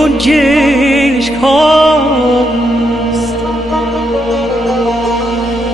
گنجشک هاست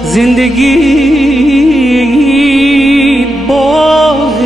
زندگی باغ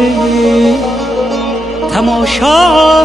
تماشای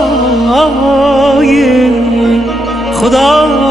خدا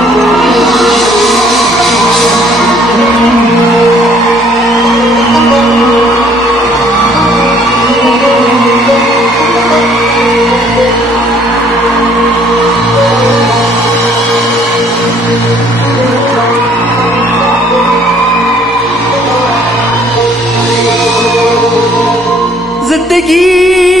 जिंदगी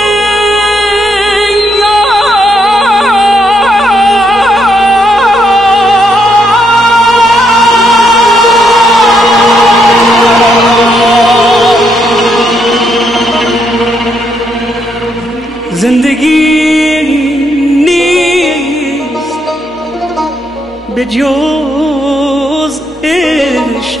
جز عشق.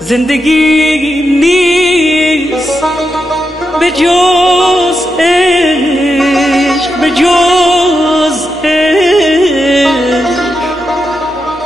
زندگی نیست به جز عشق. به جز عشق.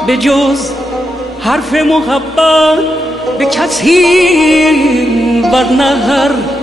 به جز حرف محبت. به کسی بر نهر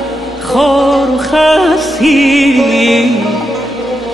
خار و خستی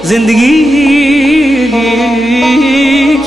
زندگی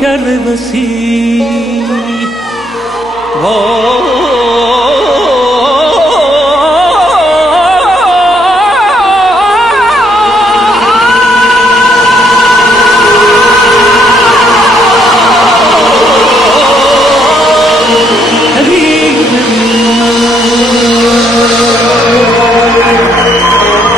کرده بسی. با